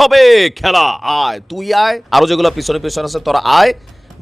হবে খেলা। আয়, তুই আয়। আরও যেগুলো পিছনে পিছনে আছে, তোরা আয়।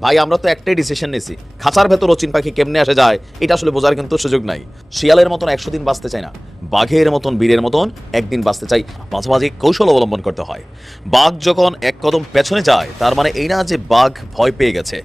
ভাই, আমরা তো একটাই ডিসিশন নিয়েছি। খাঁচার ভেতর অচিন পাখি কেমনে আসে যায়, এটা আসলে বোঝার কিন্তু সুযোগ নাই। শিয়ালের মতন একশো দিন বাঁচতে চাই না। বাঘের মতন, বীরের মতন একদিন বাঁচতে চাই। মাঝে মাঝে কৌশল অবলম্বন করতে হয়। বাঘ যখন এক কদম পেছনে যায়, তার মানে এই না যে বাঘ ভয় পেয়ে গেছে।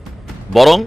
বরং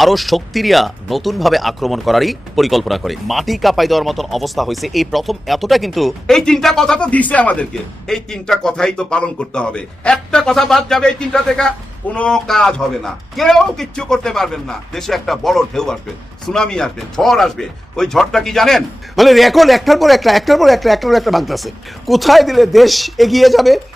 আরও শক্তিরিয়া নতুনভাবে আক্রমণ করারই পরিকল্পনা করে। মাটি কাঁপাই দেওয়ার মতন অবস্থা হয়েছে। এই প্রথম এতটা কিন্তু এই তিনটা কথা তো দিছে আমাদেরকে। এই তিনটা কথাই তো পালন করতে হবে। একটা কথা বাদ যাবে এই তিনটা থেকে কোনো কাজ হবে না। কেউ কিচ্ছু করতে পারবেন না। দেশে একটা বড় ঢেউ আসবে সুনামি আসবে ঝড় আসবে। ওই ঝড়টা কি জানেন? মানে রেকর্ড একটার পর একটা একটার পর একটা একটার পর একটা ভাঙতেছে কোথায় দিলে দেশ এগিয়ে যাবে?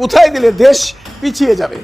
কোথায় দিলে দেশ পিছিয়ে যাবে?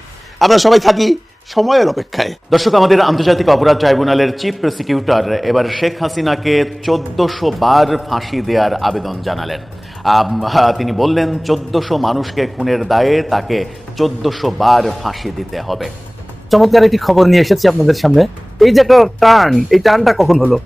আমরা সবাই থাকি সময়ের অপেক্ষায়। দর্শক আমাদের আন্তর্জাতিক অপরাধ ট্রাইব্যুনালের চিফ প্রসিকিউটর এবার শেখ হাসিনাকে চোদ্দশো বার ফাঁসি দেওয়ার আবেদন জানালেন। তিনি বললেন চোদ্দশো মানুষকে খুনের দায়ে তাকে চোদ্দশো বার ফাঁসি দিতে হবে। চমৎকার একটি খবর নিয়ে এসেছি আপনাদের সামনে। এই যে একটা টার্ন এই টার্নটা কখন হলো?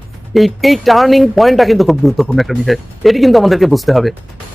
এই এই টার্নিং পয়েন্টটা কিন্তু খুব গুরুত্বপূর্ণ একটা বিষয়। এটি কিন্তু আমাদেরকে বুঝতে হবে।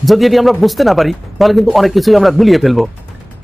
যদি এটি আমরা বুঝতে না পারি তাহলে কিন্তু অনেক কিছুই আমরা গুলিয়ে ফেলব।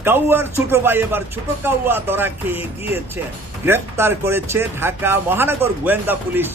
কাউয়ার ছোট ভাই এবার ছোট কাউয়া ধরা খেয়ে গিয়েছে। গ্রেফতার করেছে ঢাকা মহানগর গোয়েন্দা পুলিশ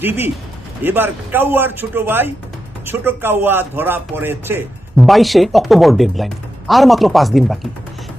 ডিবি। এবার কাউয়ার ছোট ভাই ছোট কাউয়া ধরা পড়েছে। বাইশে অক্টোবর ডেডলাইন আর মাত্র পাঁচ দিন বাকি।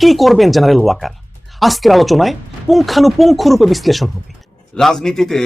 কি করবেন জেনারেল ওয়াকার? আজকের আলোচনায় পুঙ্খানুপুঙ্খ রূপে বিশ্লেষণ হবে। রাজনীতিতে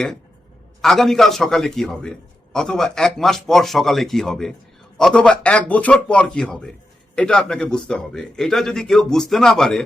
আগামীকাল সকালে কি হবে? অথবা এক মাস পর সকালে কি হবে? অথবা এক বছর পর কি হবে? এটা আপনাকে বুঝতে হবে। এটা যদি কেউ বুঝতে না পারে,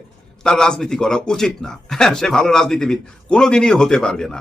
তার রাজনীতি করা উচিত না। সে ভালো রাজনীতিবিদ, কোনোদিনই হতে পারবে না।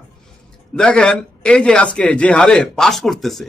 দেখেন, এই যে আজকে যে হারে পাশ করতেছে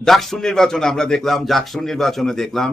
ডাকসু নির্বাচনে আমরা দেখলাম জাকসু নির্বাচনে দেখলাম,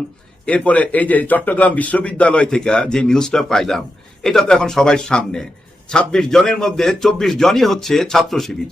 এরপরে এই যে চট্টগ্রাম বিশ্ববিদ্যালয় থেকে যে নিউজটা পাইলাম, এটা তো এখন সবাই সামনে। ছাব্বিশ জনের মধ্যে চব্বিশ জনই হচ্ছে ছাত্র শিবির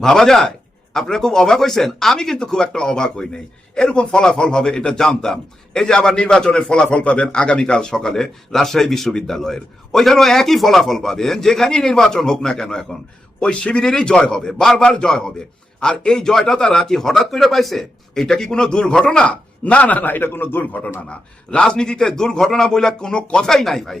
ভাবা যায়? আপনারা খুব অবাক হয়েছেন আমি কিন্তু খুব একটা অবাক হই নাই। এরকম ফলাফল হবে, এটা জানতাম। এই যে আবার নির্বাচনের ফলাফল পাবেন আগামীকাল সকালে রাজশাহী বিশ্ববিদ্যালয়ের। ওইখানেও একই ফলাফল পাবেন, যেখানেই নির্বাচন হোক না কেন এখন। ওই শিবিরেরই জয় হবে, বারবার জয় হবে। আর এই জয়টা তারা কি হঠাৎ করে পাইছে? এটা কি কোনো দুর্ঘটনা? না না না, এটা কোনো দুর্ঘটনা না। রাজনীতিতে দুর্ঘটনা বলে কোনো কথাই নাই ভাই।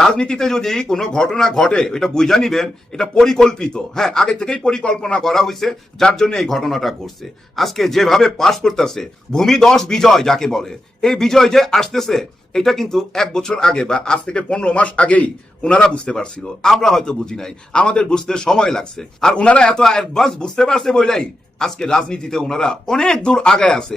রাজনীতিতে যদি কোনো ঘটনা ঘটে, এটা বুঝা নিবেন, এটা পরিকল্পিত। হ্যাঁ আগে থেকেই পরিকল্পনা করা হয়েছে যার জন্য এই ঘটনাটা ঘটছে। আজকে যেভাবে পাশ করতেছে ভূমিদশ বিজয় যাকে বলে, এই বিজয় যে আসতেছে এটা কিন্তু এক বছর আগে বা আজ থেকে পনেরো মাস আগেই ওনারা বুঝতে পারছিল। আমরা হয়তো বুঝি নাই। আমাদের বুঝতে সময় লাগছে। আর ওনারা এত অ্যাডভান্স বুঝতে পারছে বলেই আজকে রাজনীতিতে ওনারা অনেক দূর আগায় আছে।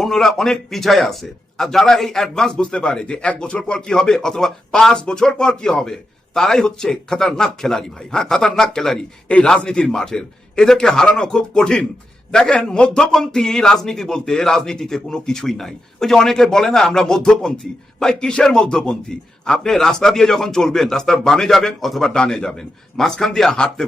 অন্যরা অনেক পিছায় আছে। আর যারা এই অ্যাডভান্স বুঝতে পারে যে এক বছর পর কি হবে অথবা পাঁচ বছর পর কি হবে, তারাই হচ্ছে খাতারনাক খেলাড়ি ভাই। হ্যাঁ খাতারনাক খেলাড়ি এই রাজনীতির মাঠের। এদেরকে হারানো খুব কঠিন। দেখেন, মধ্যপন্থী রাজনীতি বলতে রাজনীতিতে কোনো কিছুই নাই। ওই যে অনেকে বলে না, আমরা মধ্যপন্থী। ভাই, কিসের মধ্যপন্থী? আপনি রাস্তা দিয়ে যখন চলবেন, রাস্তার বামে যাবেন অথবা ডানে যাবেন, মাঝখান দিয়ে হাঁটতে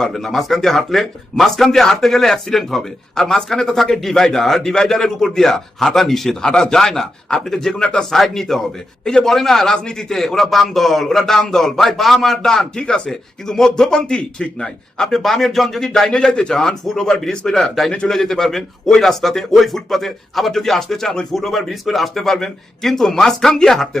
পারবেন না। মাঝখান দিয়ে হাঁটলে, মাঝখান দিয়ে হাঁটতে গেলে অ্যাক্সিডেন্ট হবে। আর মাঝখানে তো থাকে ডিভাইডার ডিভাইডারের উপর দিয়া হাঁটা নিষেধ, হাঁটা যায় না। আপনাকে যে কোনো একটা সাইড নিতে হবে। এই যে বলে না, রাজনীতিতে ওরা বাম দল, ওরা ডান দল, ভাই বাম আর ডান, ঠিক আছে। কিন্তু মধ্যপন্থী ঠিক নাই। আপনি বামের জন যদি ডাইনে যাইতে চান ফুট ওভার ব্রিজ করে ডাইনে চলে যেতে পারবেন, ওই রাস্তাতে, ওই ফুটপাতে। আবার যদি আসতে চান, ওই ফুট ওভার ব্রিজ করে আসতে পারবেন, কিন্তু মাঝখান দিয়ে হাঁটতে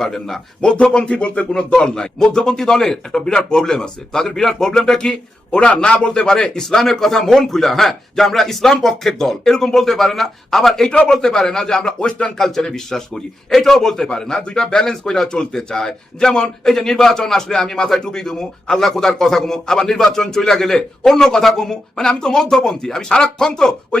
পারবেন না। মধ্যপন্থী বলতে কোনো দল নাই। মধ্যপন্থী দলের একটা বিরাট প্রবলেম আছে। তাদের বিরাট প্রবলেমটা কি? ওরা না বলতে পারে ইসলামের কথা মন খুলা হ্যাঁ যে আমরা ইসলাম পক্ষের দল। এরকম বলতে পারে না। আবার এটাও বলতে পারে না যে আমরা ওয়েস্টার্ন কালচারে বিশ্বাস করি। এটাও বলতে পারে না। দুইটা ব্যালেন্স করে চলতে চায়। যেমন এই যে নির্বাচন আসলে আমি মাথায় টুপি দুমু আল্লাহ খোদার কথা কমু, আবার নির্বাচন চলে গেলে অন্য কথা কমু। মানে আমি তো মধ্যপন্থী, আমি সারাক্ষণ তো ওই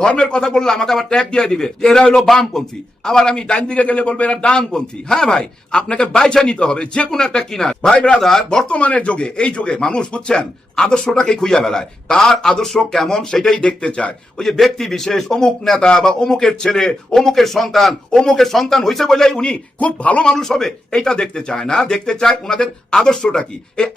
ধর্মের কথা বললে আমাকে আবার ট্যাগ দিয়ে দিবে যে এরা হলো বামপন্থী। আবার আমি ডান দিকে গেলে বলবে এরা ডানপন্থী। হ্যাঁ ভাই, আপনাকে বাইচা নিতে হবে যে কোনো একটা কিনা ভাই ব্রাদার বর্তমানের যুগে, এই যুগে মানুষ বুঝছেন আদর্শটাকে খুঁজে বেড়ায়। তার আদর্শ কেমন সেটাই দেখতে চায়। ওই যে ব্যক্তি বিশেষ, অমুক নেতা বা অমুকের ছেলে, অমুকের সন্তান অমুকের সন্তান হয়েছে বলেই উনি খুব ভালো মানুষ হবে, এইটা দেখতে চায় না। দেখতে চায় উনাদের আদর্শটা কি? এই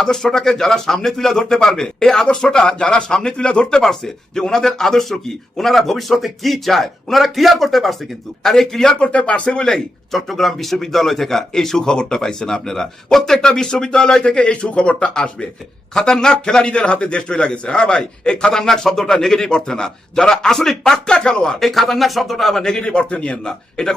আদর্শটাকে যারা সামনে তুলে ধরতে পারবে, এই আদর্শটা যারা সামনে তুলে ধরতে পারছে যে ওনাদের আদর্শ কি ওনারা ভবিষ্যতে কি চায় ওনারা ক্লিয়ার করতে পারছে কিন্তু। আর এই ক্লিয়ার করতে পারছে বলেই চট্টগ্রাম বিশ্ববিদ্যালয় থেকে এই সুখবরটা পাইছেন আপনারা। প্রত্যেকটা বিশ্ববিদ্যালয় থেকে এই সুখবরটা আসবে। খাতারনাক খেলাড়িদের হাতে দেশ চলে গেছে। হ্যাঁ ভাই, এই খাতারনাক শব্দটা নেগেটিভ অর্থে না। যারা আসলে পাক্কা খেলোয়াড়, এই খাতারনাক শব্দটা আবার নেগেটিভ অর্থে নিয়েন না। এটা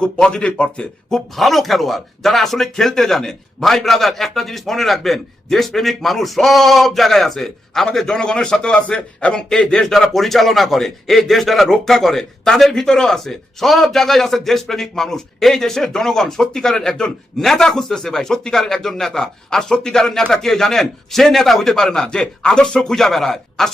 খুব পজিটিভ অর্থে। খুব ভালো খেলোয়াড়, যারা আসলে খেলতে জানে। ভাই ব্রাদার একটা জিনিস মনে রাখবেন। দেশপ্রেমিক মানুষ সব জায়গায় আছে। আমাদের জনগণের সাথেও আছে এবং এই দেশ যারা পরিচালনা করে, এই দেশ যারা রক্ষা করে, তাদের ভিতরেও আছে। সব জায়গায় আছে দেশপ্রেমিক মানুষ। এই দেশের জনগণ সত্যিকারের একজন নেতা খুঁজতেছে ভাই, সত্যিকারের একজন নেতা। আর সত্যিকারের নেতা কে জানেন? সে নেতা হইতে পারে না যে আদর্শ খুঁজা বেড়ায়। আর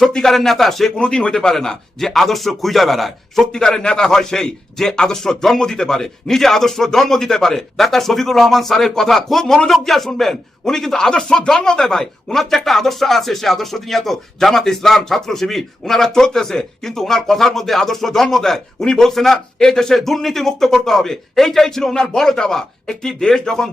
সত্যিকারের নেতা সে কোনোদিন হইতে পারে না যে আদর্শ খুঁজা বেড়ায়। সত্যিকারের নেতা হয় সেই যে আদর্শ জন্ম দিতে পারে, নিজে আদর্শ জন্ম দিতে পারে। ডাক্তার শফিকুর রহমান স্যারের কথা খুব মনোযোগ দিয়ে শুনবেন। উনি কিন্তু আদর্শ জন্ম দেয় ভাই। উনার যে একটা আদর্শ আছে, সে আদর্শ নিয়ে তো জামাত ইসলাম, ছাত্র শিবির, উনারা চলতেছে। কিন্তু উনার কথার মধ্যে আদর্শ জন্ম দেয়। উনি বলছে না, এই দেশে দুর্নীতি মুক্ত করতে হবে। এইটাই ছিল উনার বড় চাওয়া, একটি দেশ যখন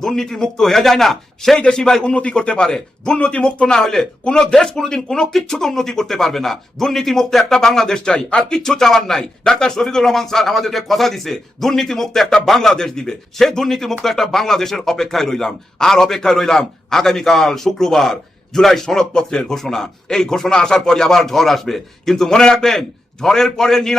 দুর্নীতি মুক্ত হয়ে যায় না, সেই দেশই ভাই উন্নতি করতে পারে। দুর্নীতি মুক্ত না হলে কোন দেশ কোনোদিন কোনো কিচ্ছু তো উন্নতি করতে পারবে না। দুর্নীতি মুক্ত একটা বাংলাদেশ চাই, আর কিচ্ছু চাওয়ার নাই। ডাক্তার শফিকুর রহমান স্যার আমাদেরকে কথা দিছে দুর্নীতি মুক্ত একটা বাংলাদেশ দিবে। সেই দুর্নীতি মুক্ত একটা বাংলাদেশের অপেক্ষায় রইলাম। আর অপেক্ষায় রইলাম আগামীকাল শুক্রবার, জুলাই সনদপত্রের ঘোষণা। এই ঘোষণা আসার পরে আবার ঝড় আসবে। কিন্তু মনে রাখবেন ঝড়ের পরে নীল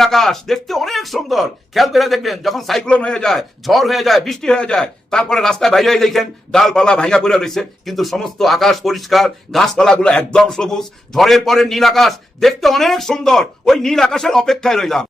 আকাশ। দেখতে অনেক সুন্দর। খেয়াল করে দেখবেন যখন সাইক্লোন হয়ে যায়, ঝড় হয়ে যায়, বৃষ্টি হয়ে যায়, তারপরে রাস্তায় বাইরে দেখেন, ডালপালা ভাঙা পড়ে রয়েছে। কিন্তু সমস্ত আকাশ পরিষ্কার, গাছপালাগুলো একদম সবুজ। ঝড়ের পরে নীল আকাশ। দেখতে অনেক সুন্দর। ওই নীল আকাশের অপেক্ষায় রইলাম।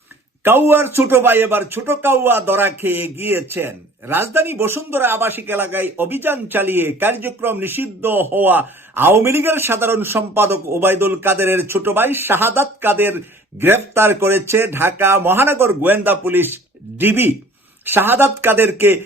কাউয়ার ছোট ভাই এবার ছোট কাউয়া ধরা খেয়ে গিয়েছেন। রাজধানী বসুন্ধরা আবাসিক এলাকায় অভিযান চালিয়ে কার্যক্রম নিষিদ্ধ হওয়া আওয়ামী লীগের সাধারণ সম্পাদক ওবায়দুল কাদেরের ছোট ভাই শাহাদাত কাদের গ্রেফতার করেছে ঢাকা মহানগর গোয়েন্দা পুলিশ ডিবি। শাহাদাত কাদেরকে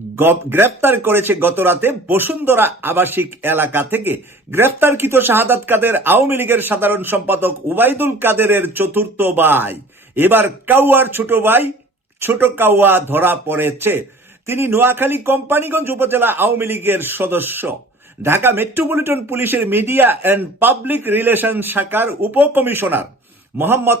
গ্রেফতার করেছে গতরাতে বসুন্ধরা আবাসিক এলাকা থেকে। গ্রেফতারকৃত শাহাদাত কাদের আওয়ামী লীগের সাধারণ সম্পাদক উবাইদুল কাদেরের চতুর্থ ভাই। এবার কাউয়ার ছোট ভাই, ছোট কাউয়া ধরা পড়েছে। তিনি নোয়াখালী কোম্পানিগঞ্জ উপজেলা আওয়ামী লীগের সদস্য। ঢাকা মেট্রোপলিটন পুলিশের মিডিয়া অ্যান্ড পাবলিক রিলেশন শাখার উপকমিশনার। মোহাম্মদ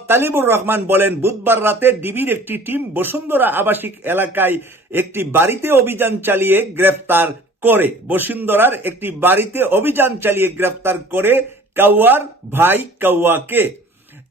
তালিবুর রহমান বলেন, বুধবার রাতে ডিবির একটি টিম বসুন্ধরা আবাসিক এলাকায় একটি বাড়িতে অভিযান চালিয়ে গ্রেফতার করে। বসুন্ধরার একটি বাড়িতে অভিযান চালিয়ে গ্রেফতার করে কাউয়ার ভাই কাউয়াকে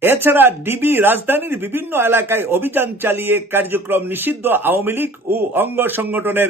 এছাড়া ডিবি রাজধানীর বিভিন্ন এলাকায় অভিযান চালিয়ে কার্যক্রম নিষিদ্ধ আওয়ামী লীগ ও অঙ্গ সংগঠনের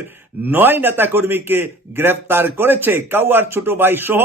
নয় নেতাকর্মীকে গ্রেফতার করেছে। কাউয়ার ছোট ভাই সহ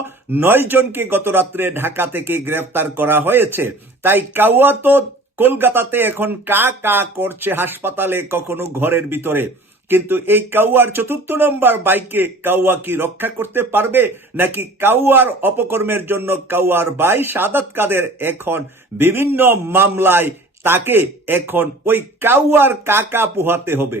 নয় জনকে গত রাত্রে ঢাকা থেকে গ্রেফতার করা হয়েছে। তাই কাউয়া তো কলকাতাতে এখন কা কা করছে হাসপাতালে, কখনো ঘরের ভিতরে। কিন্তু এই কাউয়ার চতুর্থ নম্বর বাইকে কাউয়া কি রক্ষা করতে পারবে? নাকি কাউয়ার অপকর্মের জন্য কাউয়ার বাই সাদাত কাদের এখন বিভিন্ন মামলায় তাকে এখন ওই কাউয়ার কাকা পোহাতে হবে?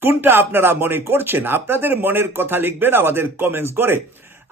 কোনটা আপনারা মনে করছেন? আপনাদের মনের কথা লিখবেন আমাদের কমেন্টস করে।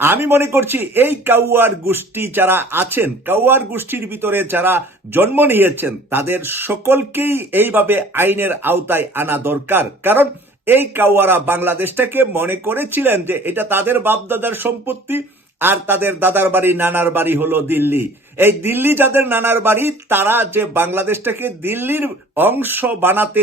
আমি মনে করছি এই কাউয়ার গোষ্ঠী যারা আছেন, কাউয়ার গোষ্ঠীর ভিতরে যারা জন্ম নিয়েছেন, তাদের সকলকেই এইভাবে আইনের আওতায় আনা দরকার। কারণ এই কাউয়ারা বাংলাদেশটাকে মনে করেছিলেন যে এটা তাদের বাপদাদার সম্পত্তি আর তাদের দাদার বাড়ি, নানার বাড়ি হলো দিল্লি। এই দিল্লি যাদের নানার বাড়ি, তারা যে বাংলাদেশটাকে দিল্লির অংশ বানাতে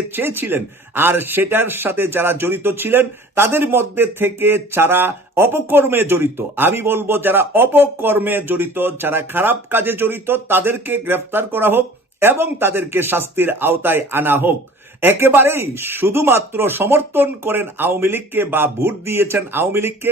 চেয়েছিলেন, আর সেটার সাথে যারা জড়িত ছিলেন, তাদের মধ্যে থেকে যারা অপকর্মে জড়িত, আমি বলব যারা অপকর্মে জড়িত, যারা খারাপ কাজে জড়িত, তাদেরকে গ্রেফতার করা হোক এবং তাদেরকে শাস্তির আওতায় আনা হোক। একেবারেই শুধুমাত্র সমর্থন করেন আওয়ামী লীগকে বা ভোট দিয়েছেন আওয়ামী লীগকে,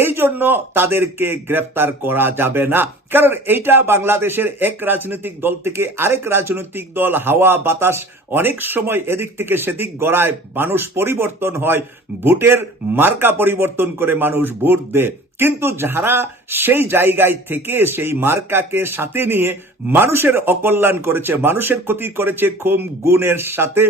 এই জন্য তাদেরকে গ্রেফতার করা যাবে না। কারণ এইটা বাংলাদেশের এক রাজনৈতিক দল থেকে আরেক রাজনৈতিক দল, হাওয়া, বাতাস, অনেক সময় এদিক থেকে সেদিক গড়ায় মানুষ পরিবর্তন হয়, ভোটের মার্কা পরিবর্তন করে মানুষ ভোট দেয়। কিন্তু যারা সেই জায়গায় থেকে সেই মার্কাকে সাথে নিয়ে মানুষের অকল্যাণ করেছে, মানুষের ক্ষতি করেছে খুব গুণের সাথে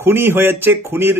খুনি হয়েছে, খুনির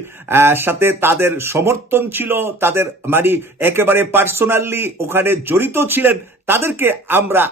সাথে তাদের সমর্থন ছিল, তাদের মানে একেবারে পার্সোনালি ওখানে জড়িত ছিলেন। তাদেরকে আমরা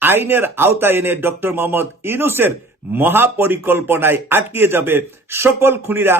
আইনের আওতায় এনে ডক্টর মোহাম্মদ ইউনুসের মহাপরিকল্পনায় আটকিয়ে যাবে। সকল খুনিরা,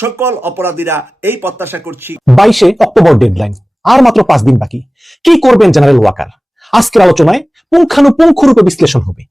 সকল অপরাধীরা এই প্রত্যাশা করছি। বাইশে অক্টোবর ডেডলাইন আর মাত্র পাঁচ দিন বাকি। কি করবেন জেনারেল ওয়াকার? আজকের আলোচনায় পুঙ্খানুপুঙ্খরূপে বিশ্লেষণ হবে।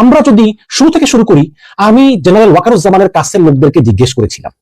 আমরা যদি শুরু থেকে শুরু করি, আমি জেনারেল ওয়াকারুজ্জামানের কাছের লোকদেরকে জিজ্ঞেস করেছিলাম।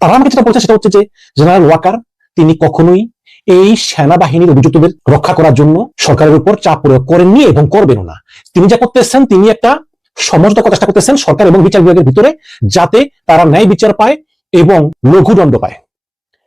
তারা আমাকে যেটা বলছে সেটা হচ্ছে যে জেনারেল ওয়াকার, তিনি কখনোই এই সেনাবাহিনীর অভিযুক্তদের রক্ষা করার জন্য সরকারের উপর চাপ প্রয়োগ করেননি এবং করবেনও না। তিনি যা করতেছেন, তিনি একটা সমঝোতা চেষ্টা করতেছেন সরকার এবং বিচার বিভাগের ভিতরে, যাতে তারা ন্যায় বিচার পায় এবং লঘুদণ্ড পায়।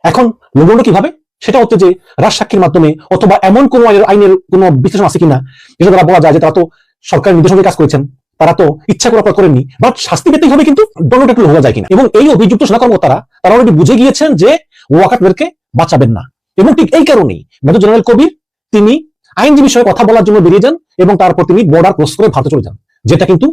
এখন লঘুদণ্ড কীভাবে? সেটা হচ্ছে যে, রাজসাক্ষীর মাধ্যমে অথবা এমন কোন আইনের কোন বিশ্লেষণ আছে কিনা, যেটা তারা বলা যায় যে তারা তো সরকারের নির্দেশনে কাজ করেছেন। তারা তো ইচ্ছা করে অপরাধ করেননি বাট শাস্তি পেতেই হবে কিন্তু দণ্ডটা একটু হওয়া যায় কিনা। এবং এই অভিযুক্ত সেনা তারা অলরেডি বুঝে গিয়েছেন যে ওয়াকাটদেরকে বাঁচাবেন না। এবং ঠিক এই কারণেই মেজর জেনারেল কবির, তিনি আইনজীবীর সঙ্গে কথা বলার জন্য বেরিয়ে যান এবং তারপর তিনি বর্ডার ক্রস করে ভারতে চলে যান, যেটা কিন্তু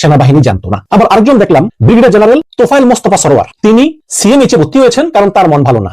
সেনাবাহিনী জানতো না। আবার আরেকজন দেখলাম ব্রিগেডিয়ার জেনারেল তোফাইল মোস্তফা সরোয়ার। তিনি সিএমএইচে ভর্তি হয়েছেন কারণ তার মন ভালো না।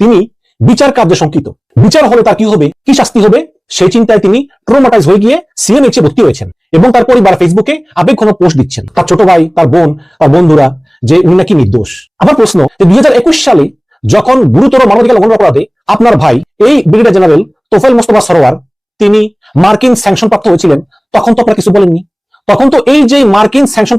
তিনি বিচার কার্যে শঙ্কিত। বিচার হলে তার কি হবে? কি শাস্তি হবে? সেই চিন্তায় তিনি ট্রোমাটাইজ হয়ে গিয়ে সিএমএইচে ভর্তি হয়েছেন এবং তার পরিবার ফেসবুকে আবেগঘন পোস্ট দিচ্ছেন। তার ছোট ভাই, তার বোন, তার বন্ধুরা, যে উনি নাকি নির্দোষ। আমার প্রশ্ন দুই সালে যখন গুরুতর মানবাধিকার লঙ্ঘন অপরাধে আপনার ভাই, এই ব্রিগেডিয়ার জেনারেল তোফাইল মোস্তফা সরোয়ার, তিনি মার্কিন স্যাংশন প্রাপ্ত হয়েছিলেন, তখন তো আপনারা কিছু বলেননি। তখন তো এই যে মার্কিন স্যাংশন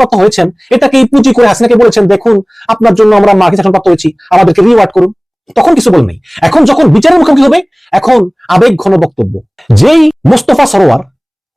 প্রাপ্ত হয়েছেন, এটাকে পুঁজি করে হাসিনাকে বলেছেন, দেখুন, আপনার জন্য আমরা মার্কিন স্যাংশন প্রাপ্ত হয়েছি, আমাদেরকে রিওয়ার্ড করুন। তখন কিছু বলেন নাই। এখন যখন বিচারের মুখোমুখি হবে, এখন আবেগ ঘন বক্তব্য। যেই মোস্তফা সরোয়ার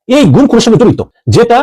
এই গুম খুনের সঙ্গে জড়িত, যেটা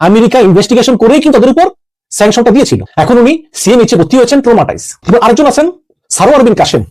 আমেরিকা ইনভেস্টিগেশন করেই কিন্তু তাদের উপর স্যাংশনটা দিয়েছিল। এখন উনি সিএমএইচে ভর্তি হয়েছেন ট্রোমাটাইজ এবং আরেকজন আছেন, সারোয়ার বিন কাশেম।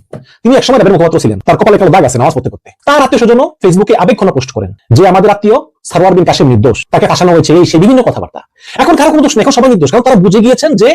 তিনি একসময় র্যাবের মুখপাত্র ছিলেন। তার কপালে একটা দাগ আছে, নামাজ পড়তে করতে তার আত্মীয় স্বজন ফেসবুকে আবেগঘন পোস্ট করেন যে, আমাদের আত্মীয় সারোয়ার বিন কাশেম নির্দোষ। তাকে ফাঁসানো হয়েছে এই সেই বিভিন্ন কথাবার্তা। এখন কারও কোনো দোষ নেই, এখন সবাই নির্দোষ। কারণ তারা বুঝে গিয়েছেন যে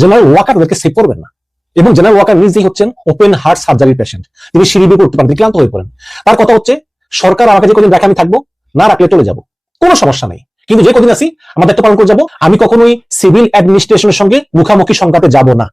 জেনারেল ওয়াকার ওদেরকে সেভ করবেন না। এবং জেনারেল ওয়াকার নিজেই হচ্ছেন ওপেন হার্ট সার্জারি পেশেন্ট তিনি সিঁড়ি করতে পারেন ক্লান্ত হয়ে পড়েন। তার কথা হচ্ছে, সরকার আমাকে যে কদিন রাখে আমি থাকব, না রাখলে চলে যাব। কোনো সমস্যা নেই। কিন্তু যে কদিন আছি, আমার দায়িত্ব পালন করে যাব। আমি কখনোই সিভিল অ্যাডমিনিস্ট্রেশনের সঙ্গে মুখামুখি সংঘাতে যাব না।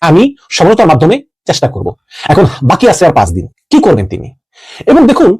আমি সমঝোতার মাধ্যমে চেষ্টা করব। এখন বাকি আছে আর পাঁচ দিন। কি করবেন তিনি? এবং দেখুন,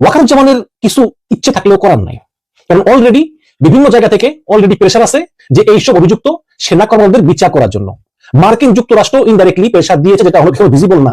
ওয়াকারুজ্জামানের কিছু ইচ্ছে থাকলেও করার নাই। কারণ অলরেডি বিভিন্ন জায়গা থেকে অলরেডি প্রেশার আছে যে এইসব অভিযুক্ত সেনা কর্মকর্তাদের বিচার করার জন্য। মার্কিন যুক্তরাষ্ট্র ইনডাইরেক্টলি প্রেশার দিয়েছে যেটা হলো কেউ ভিজিবল না।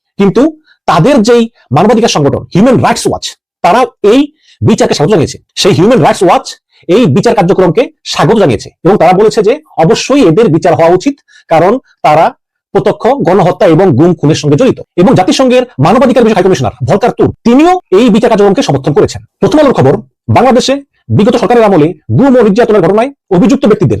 কিন্তু তাদের যেই মানবাধিকার সংগঠন হিউম্যান রাইটস ওয়াচ তারা এই বিচারকে স্বাগত জানিয়েছে। সেই হিউম্যান রাইটস ওয়াচ এই বিচার কার্যক্রমকে স্বাগত জানিয়েছে এবং তারা বলেছে যে অবশ্যই এদের বিচার হওয়া উচিত, কারণ তারা প্রত্যক্ষ গণহত্যা এবং গুম খুনের সঙ্গে জড়িত। এবং জাতিসংঘের মানবাধিকার বিষয়ক হাইকমিশনার ভলকার তুর তিনিও এই বিচার কার্যক্রমকে সমর্থন করেছেন। প্রথম আলোর খবর, বাংলাদেশে বিগত সরকারের আমলে গুম ও নির্যাতনের ঘটনায় অভিযুক্ত ব্যক্তিদের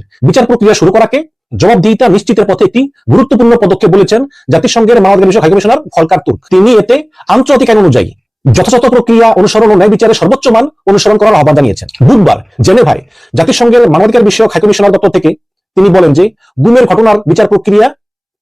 বিচার প্রক্রিয়া শুরু করাকে জবাবদিহিতা নিশ্চিতের পথে একটি গুরুত্বপূর্ণ পদক্ষেপ বলেছেন জাতিসংঘের মানবাধিকার বিষয়ক হাইকমিশনার ফলকার তুর্ক। তিনি এতে আন্তর্জাতিক আইন অনুযায়ী যথাযথ প্রক্রিয়া অনুসরণ ও ন্যায় বিচারের সর্বোচ্চ মান অনুসরণ করার আহ্বান জানিয়েছেন। বুধবার জেনেভায় জাতিসংঘের মানবাধিকার বিষয়ক হাইকমিশনার দপ্তর থেকে তিনি বলেন যে গুমের ঘটনার বিচার প্রক্রিয়া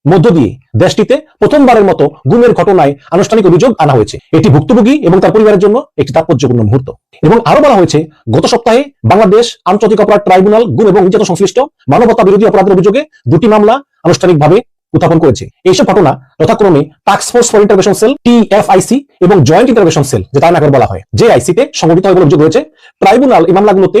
মধ্য দিয়ে দেশটিতে প্রথমবারের মতো গুমের ঘটনায় আনুষ্ঠানিক অভিযোগ আনা হয়েছে। এটি ভুক্তভোগী এবং তার পরিবারের জন্য একটি তাৎপর্যপূর্ণ মুহূর্ত। এবং আরও বলা হয়েছে, গত সপ্তাহে বাংলাদেশ আন্তর্জাতিক অপরাধ ট্রাইব্যুনাল গুম এবং নির্যাতন সংশ্লিষ্ট মানবতা বিরোধী অপরাধের অভিযোগে দুটি মামলা আনুষ্ঠানিকভাবে উত্থাপন করেছে। এইসব ঘটনা যথাক্রমে task force for intervention cell TFIC এবং জয়েন্ট ইন্টারভেশন সেল যেটা আইন বলা হয়। যে আইসিতে সংগঠিত হয় বলে অভিযোগ রয়েছে। ট্রাইব্যুনাল এই মামলাগুলোতে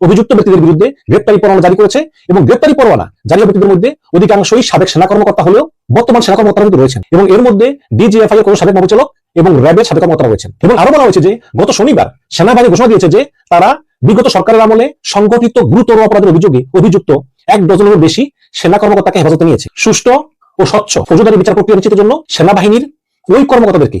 অভিযুক্ত ব্যক্তিদের বিরুদ্ধে গ্রেপ্তারি পরোয়ানা জারি করেছে এবং গ্রেপ্তারি পরোয়ানা জারি ব্যক্তিদের মধ্যে অধিকাংশই সাবেক সেনা কর্মকর্তা হলেও বর্তমান সেনা কর্মকর্তারা কিন্তু রয়েছেন এবং এর মধ্যে ডিজিএফআই কোনো সাবেক মহাপরিচালক এবং র্যাবের সাবেক কর্মকর্তা রয়েছেন। এবং আরও বলা হয়েছে যে, গত শনিবার সেনাবাহিনী ঘোষণা দিয়েছে যে, তারা বিগত সরকারের আমলে সংগঠিত গুরুতর অপরাধের অভিযোগে অভিযুক্ত এক ডজনেরও বেশি সেনা কর্মকর্তাকে হেফাজতে নিয়েছে। সুষ্ঠু ও স্বচ্ছ। ফৌজদারি বিচার প্রক্রিয়া নিশ্চিতের জন্য সেনাবাহিনীর ওই কর্মকর্তাদেরকে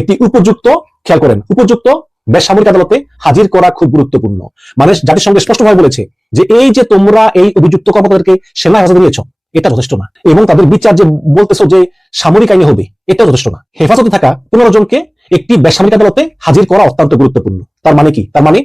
একটি উপযুক্ত, খেয়াল করেন, উপযুক্ত বেসামরিক আদালতে হাজির করা খুব গুরুত্বপূর্ণ। মানে জাতিসংঘ স্পষ্টভাবে বলেছে যে এই যে তোমরা এই অভিযুক্ত কর্মকর্তাদেরকে সেনা হেফাজতে নিয়েছ এটা যথেষ্ট না। এবং তাদের বিচার যে বলতেছো যে সামরিক আইনে হবে, এটা যথেষ্ট না। হেফাজতে থাকা পনেরো জনকে একটি বেসামরিক আদালতে হাজির করা অত্যন্ত গুরুত্বপূর্ণ। তার মানে কি? তার মানে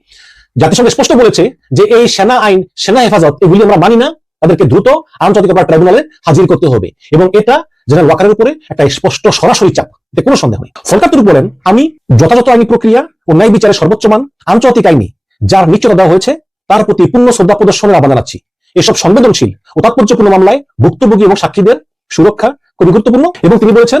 জাতিসংঘ স্পষ্ট বলেছে যে এই সেনা আইন, সেনা হেফাজত, এগুলি আমরা মানি না। তাদেরকে দ্রুত আন্তর্জাতিক অপরাধ ট্রাইব্যুনালে হাজির করতে হবে। এবং এটা জেনারেল ওয়াকারের উপরে একটা স্পষ্ট সরাসরি চাপ। এতে কোনো সন্দেহ নেই। ফলকাতুর বলেন, আমি যথাযথ আইনি প্রক্রিয়া ও ন্যায় বিচারের সর্বোচ্চ মান, আন্তর্জাতিক আইনি যার নিশ্চয়তা দেওয়া হয়েছে, তার প্রতি পূর্ণ শ্রদ্ধা প্রদর্শনের আহ্বান জানাচ্ছি। এসব সংবেদনশীল ও তাৎপর্যপূর্ণ মামলায় ভুক্তভোগী এবং সাক্ষীদের সুরক্ষা খুবই গুরুত্বপূর্ণ এবং তিনি বলেছেন,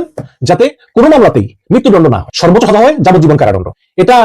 যাতে কোনো মামলাতেই মৃত্যুদণ্ড না সর্বোচ্চ সাজা হয় যাবজ্জীবন কারাদণ্ড। এটা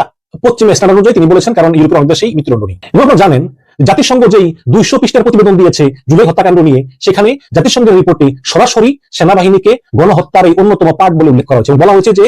পশ্চিমা স্ট্যান্ডার্ড অনুযায়ী তিনি বলেছেন, কারণ ইউরোপের অনেক দেশেই মৃত্যুদণ্ড নেই। এবং আপনারা জানেন জাতিসংঘ যেই দুইশো পৃষ্ঠার প্রতিবেদন দিয়েছে জুলাই হত্যাকাণ্ড নিয়ে, সেখানে জাতিসংঘের রিপোর্টে সরাসরি সেনাবাহিনীকে গণহত্যার এই অন্যতম পার্ট বলে উল্লেখ করা হয়েছে। বলা হয়েছে যে,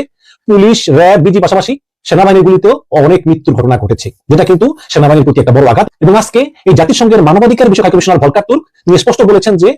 পুলিশ, র্যাব, বিজি পাশাপাশি সেনাবাহিনীগুলিতেও অনেক মৃত্যুর ঘটনা ঘটেছে, যেটা কিন্তু সেনাবাহিনীর প্রতি একটা বড় আঘাত। এবং আজকে এই জাতিসংঘের মানবাধিকার বিষয়ক হাই কমিশনার ভলকার তুর্ক তিনি স্পষ্ট বলেছেন যে,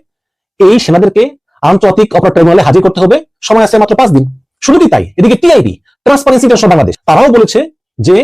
এই সেনাদেরকে আন্তর্জাতিক অপরাধ ট্রাইব্যুনালে হাজির করতে হবে। সময় আছে মাত্র পাঁচ দিন। শুধু কি তাই। এদিকে টিআইবি ট্রান্সপারেন্সি ইন্টারন্যাশনাল বাংলাদেশ তারাও বলেছে যে,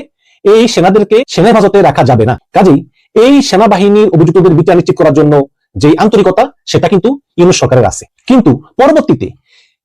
এই সেনাদেরকে সেনা হেফাজতে রাখা যাবে না। কাজেই এই সেনাবাহিনীর অভিযুক্তদের বিচার নিশ্চিত করার জন্য যে আন্তরিকতা, সেটা কিন্তু ইউনুস সরকারের আছে। কিন্তু পরবর্তীতে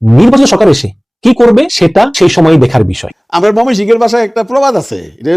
নির্বাচিত সরকার এসে কি করবে, সেটা সেই সময় দেখার বিষয়। আমার ময়মনসিংহের ভাষায় একটা প্রবাদ আছে। এটা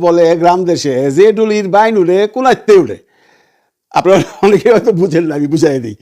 বলে গ্রাম দেশে যে ডুলির বাইন উড়ে কুলাইতে উড়ে। আপনারা অনেকে হয়তো বুঝেন না, আমি বুঝাই দিই।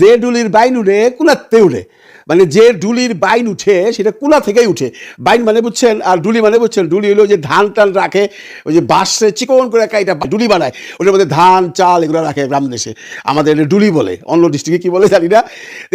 যে ডুলির বাইন উঠে কুলাতে উঠে মানে যে ডুলির বাইন উঠে, সেটা কুলা থেকেই উঠে। বাইন মানে বুঝছেন, আর ডুলি মানে বুঝছেন, ডুলি হলো যে ধান টান রাখে, ওই যে বাঁশে চিকন করে একটা এটা ডুলি বানায়। ওটার মধ্যে ধান, চাল এগুলো রাখে গ্রাম দেশে আমাদের এটা ডুলি বলে, অন্য ডিস্ট্রিক্টে কি বলে জানি না।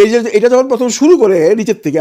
এই যে এটা যখন প্রথম শুরু করে নিচের থেকে,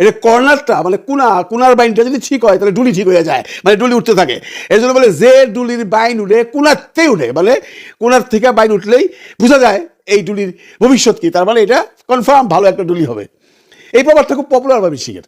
এটা কর্নারটা মানে কুনা, কুনার বাইনটা যদি ঠিক হয়, তাহলে ডুলি ঠিক হয়ে যায়। মানে ডুলি উঠতে থাকে। এই জন্য বলে যে ডুলির বাইন উঠে কুনারতেই উঠে মানে কুনার থেকে বাইন উঠলেই বোঝা যায় এই ডুলির ভবিষ্যৎ কি। তার মানে এটা কনফার্ম ভালো একটা ডুলি হবে। এই প্রবাদটা খুব পপুলার ভাবে শিখের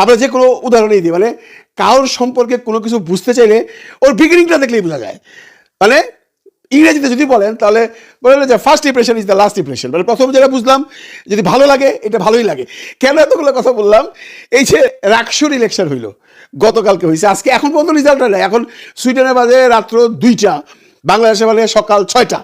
আমরা যে কোনো উদাহরণই দিই মানে কারোর সম্পর্কে কোনো কিছু বুঝতে চাইলে ওর বিগিনিংটা দেখলেই বোঝা যায়। মানে ইংরেজিতে যদি বলেন, তাহলে বলে যে first impression is the last impression মানে প্রথম যেটা বুঝলাম, যদি ভালো লাগে, এটা ভালোই লাগে। কেন এতগুলো কথা বললাম? এই যে রাকসুর ইলেকশন হইল, গতকালকে হয়েছে আজকে এখন পর্যন্ত রেজাল্ট হয় না এখন সুইডেনে বাজে রাত্র দুইটা, বাংলাদেশে মানে সকাল ছয়টা।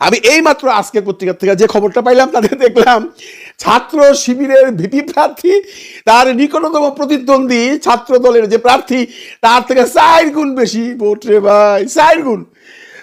আমি এই মাত্র আজকের পত্রিকা থেকে যে খবরটা পাইলাম তাদের দেখলাম ছাত্র শিবিরের ভিপি প্রার্থী, তার নিকটতম প্রতিদ্বন্দ্বী ছাত্র দলের যে প্রার্থী, তার থেকে চার গুণ বেশি ভোট রে ভাই, চার গুণ।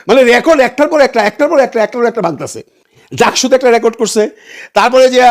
মানে রেকর্ড একটার পর একটা, একটার পর একটা, একটার পর একটা ভাঙতেছে। জাকসুতে একটা রেকর্ড করছে। তারপরে যে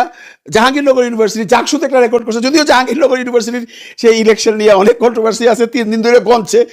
জাহাঙ্গীরনগর ইউনিভার্সিটি, জাকসুতে একটা রেকর্ড করছে। যদিও জাহাঙ্গীরনগর ইউনিভার্সিটির সেই ইলেকশন নিয়ে অনেক কন্ট্রোভার্সি আছে, তিন দিন ধরে গমছে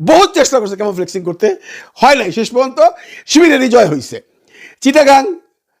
বহুত চেষ্টা করছে কেমন ফ্লেক্সিং করতে। হয় নাই, শেষ পর্যন্ত শিবিরেরই জয় হয়েছে চিটাগাং,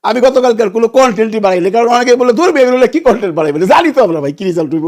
আমি গতকালকার কোনো কন্টেন্টই বাড়াইলে কারণ অনেকে বলে ধরবে এগুলো কি কন্টেন্ট বাড়াইবে জানি তো আমরা ভাই, কি রেজাল্ট হইব?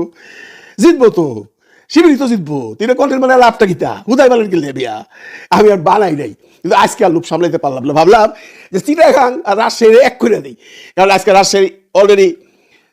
জিতবো তো, শিবিরই তো জিতবো, তিনি কন্টেন্ট মানে লাভটা কিতা? হুদাই বালের গেলে বিয়া? আমি আর বানাই নাই, কিন্তু আজকে আর লোক সামলাইতে পারলাম না। ভাবলাম যে চিটাগাং আর রাজশাহী এক করে দিই, কারণ আজকে রাজশাহী অলরেডি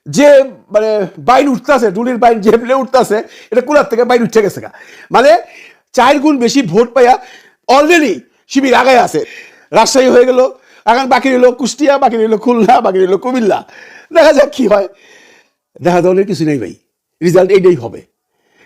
যে মানে বাইন উঠতেছে ডুলির বাইন যে প্লে উঠতেছে, এটা কুলার থেকে বাইন উঠে গেছে। মানে চার গুণ বেশি ভোট পাইয়া অলরেডি শিবির আগায় আছে। রাজশাহী হয়ে গেল এখন বাকি রইল কুষ্টিয়া, বাকি রইল খুলনা, বাকি রইল কুমিল্লা। দেখা যাক কি হয়। দেখা দলের কিছু নেই ভাই। রেজাল্ট এইটাই হবে।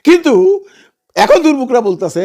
কিন্তু এখন দুর্মুখরা বলতেছে,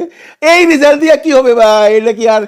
এই রেজাল্ট দিয়ে কি হবে বা এটা কি আর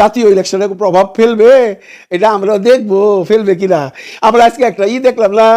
জাতীয় ইলেকশনে প্রভাব ফেলবে? এটা আমরা দেখব, ফেলবে কিনা? আমরা আজকে একটা ই দেখলাম না?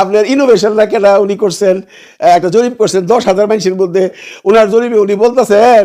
আপনার ইনোভেশন না কেনা উনি করছেন একটা জরিপ করছেন, দশ হাজার মানুষের মধ্যে। ওনার জরিপে উনি বলতেছেন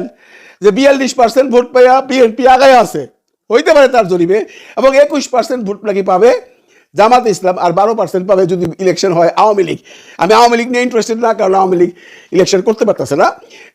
যে বিয়াল্লিশ পার্সেন্ট ভোট পাইয়া বিএনপি আগায় আছে। হইতে পারে তার জরিপে, এবং একুশ পার্সেন্ট ভোট নাকি পাবে জামাত ইসলাম আর বারো পার্সেন্ট পাবে যদি ইলেকশন হয় আওয়ামী লীগ। আমি আওয়ামী লীগ নিয়ে ইন্টারেস্টেড না, কারণ আওয়ামী লীগ ইলেকশন করতে পারতেছে না।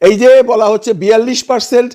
এই যে বলা হচ্ছে বিয়াল্লিশ পার্সেন্ট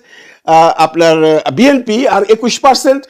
আপনার বিএনপি আর একুশ পার্সেন্ট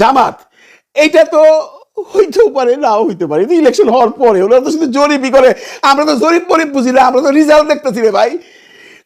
জামাত। এইটা তো হইতেও পারে, নাও হইতে পারে। ইলেকশন হওয়ার পরে ওরা তো শুধু জরিপই করে। আমরা তো জরিপ পরিপ বুঝি না, আমরা তো রেজাল্ট দেখতেছি রে ভাই।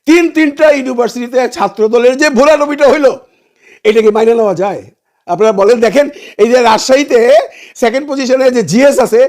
তিন তিনটা ইউনিভার্সিটিতে ছাত্র দলের যে ভোলানবিটা হইল এটাকে মাইনে নেওয়া যায়? আপনারা বলেন, দেখেন, এই যে রাজশাহীতে সেকেন্ড পজিশনে যে জিএস আছে,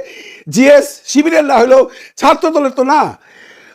জিএস শিবিরের না হলেও ছাত্র দলের তো না।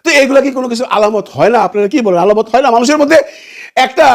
তো এগুলা কি কোনো কিছু আলামত হয় না? আপনারা কি বলেন, আলামত হয় না? মানুষের মধ্যে একটা,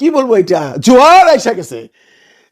কি বলব এটা, জোয়ার আইসা গেছে।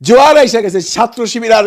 জোয়ার আইসা গেছে, ছাত্র শিবির আর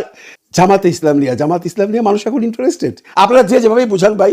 জামাতে ইসলাম নিয়ে, জামাত ইসলাম নিয়ে মানুষ এখন ইন্টারেস্টেড আপনারা যে যেভাবে বুঝান ভাই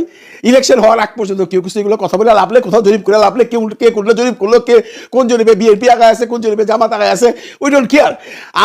ইলেকশন হওয়ার আগ পর্যন্ত কেউ কিছু এগুলো কথা বলে, লাভলে কোথাও জরিপ করে, লাভলে কেউ কে কোনটা জরিপ করল, কে কোন জরিপে বিএনপি আগায় আছে, কোন জরিপে জামাত আগায় আছে উই ডোন্ট কেয়ার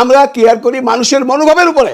আমরা কেয়ার করি মানুষের মনোভাবের উপরে।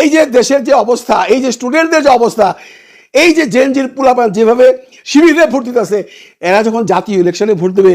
এই যে দেশের যে অবস্থা, এই যে স্টুডেন্টদের যে অবস্থা, এই যে জেনজির পুলাপান যেভাবে শিবিরে ভোট দিতেছে এরা যখন জাতীয় ইলেকশনে ভোট দেবে,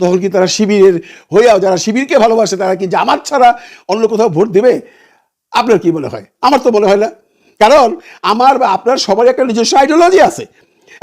তখন কি তারা শিবিরের হইয়াও যারা শিবিরকে ভালোবাসে, তারা কি জামাত ছাড়া অন্য কোথাও ভোট দেবে? আপনার কি মনে হয়? আমার তো মনে হয় না। কারণ আমার বা আপনার সবার একটা নিজস্ব আইডিওলজি আছে।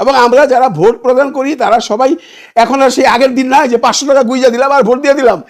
এবং আমরা যারা ভোট প্রদান করি, তারা সবাই এখন আর সেই আগের দিন না যে পাঁচশো টাকা গুইজা দিলাম আর ভোট দিয়ে দিলাম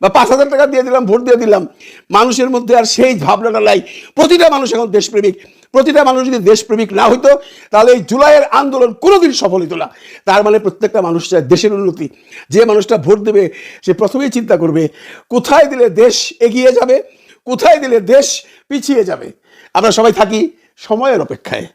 বা পাঁচ হাজার টাকা দিয়ে দিলাম, ভোট দিয়ে দিলাম। মানুষের মধ্যে আর সেই ভাবনাটা নাই। প্রতিটা মানুষ এখন দেশপ্রেমিক। প্রতিটা মানুষ যদি দেশপ্রেমিক না হইতো, তাহলে এই জুলাইয়ের আন্দোলন কোনোদিন সফল হইতো না। তার মানে প্রত্যেকটা মানুষ চায় দেশের উন্নতি। যে মানুষটা ভোট দেবে, সে প্রথমেই চিন্তা করবে, কোথায় দিলে দেশ এগিয়ে যাবে? কোথায় দিলে দেশ পিছিয়ে যাবে? আমরা সবাই থাকি সময়ের অপেক্ষায়।